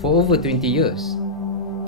For over 20 years,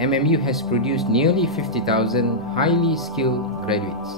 MMU has produced nearly 50,000 highly skilled graduates.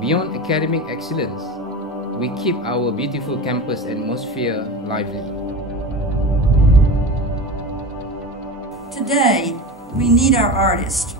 Beyond academic excellence, we keep our beautiful campus atmosphere lively. Today, we need our artists,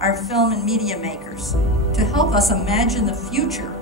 our film and media makers, to help us imagine the future,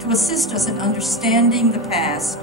to assist us in understanding the past,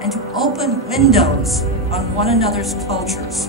and to open windows on one another's cultures.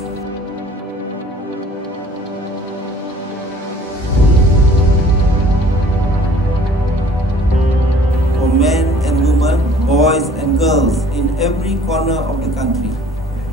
And girls in every corner of the country,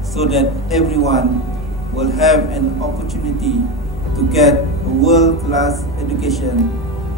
so that everyone will have an opportunity to get a world-class education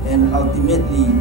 and ultimately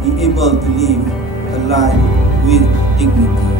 be able to live a life with dignity.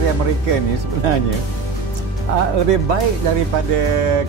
Karya-karya mereka ni sebenarnya uh, lebih baik daripada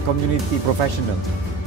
community professional.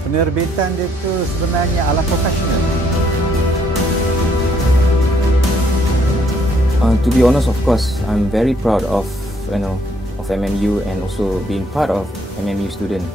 Penerbitan dia tu sebenarnya ala profesional. Uh, to be honest, of course, I'm very proud of you know of MMU and also being part of MMU student.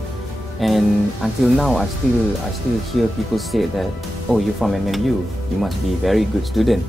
And until now, I still I still hear people say that, oh, you're from MMU, you must be a very good student.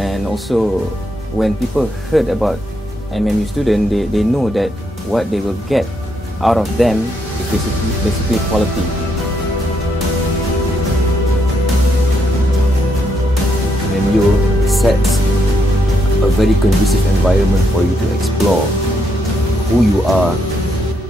And also, when people heard about MMU student, they, they know that what they will get out of them is basically, basically quality. MMU sets a very conducive environment for you to explore who you are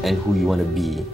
and who you want to be.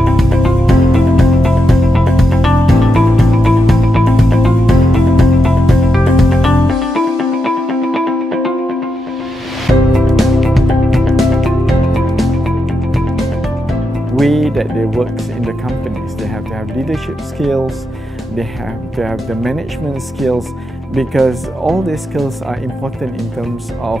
Way that they work in the companies. They have to have leadership skills, they have to have the management skills because all these skills are important in terms of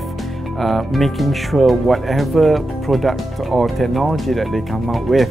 uh, making sure whatever product or technology that they come out with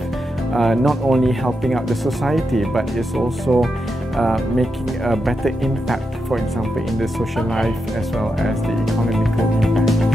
uh, not only helping out the society but is also uh, making a better impact, for example, in the social life as well as the economical impact.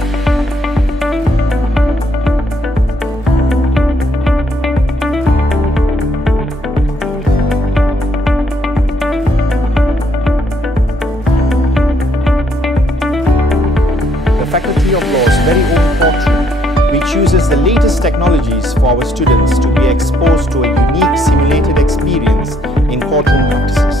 Latest technologies for our students to be exposed to a unique simulated experience in courtroom practices.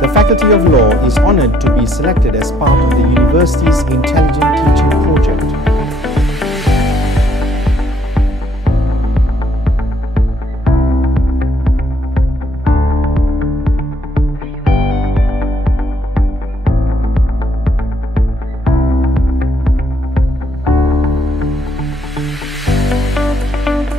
The Faculty of Law is honored to be selected as part of the university's Intelligent Teaching Project.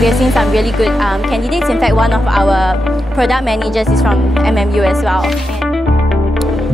We have seen some really good um, candidates. In fact, one of our product managers is from MMU as well.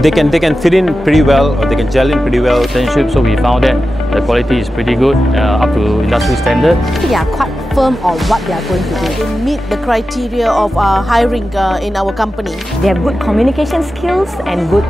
They can, they can fit in pretty well or they can gel in pretty well. Internship, so we found that the quality is pretty good, uh, up to industry standard. They are quite firm on what they are going to do. They meet the criteria of uh, hiring uh, in our company. They have good communication skills and good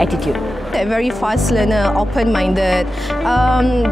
attitude. They're very fast learner, open-minded. Um,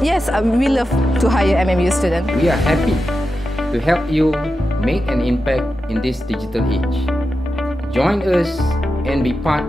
yes, we love to hire MMU students. We are happy to help you make an impact in this digital age. Join us and be part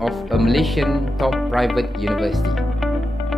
of a Malaysian top private university.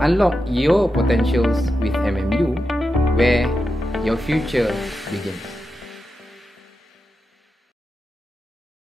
Unlock your potentials with MMU, where your future begins.